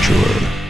True.